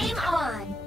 Game on!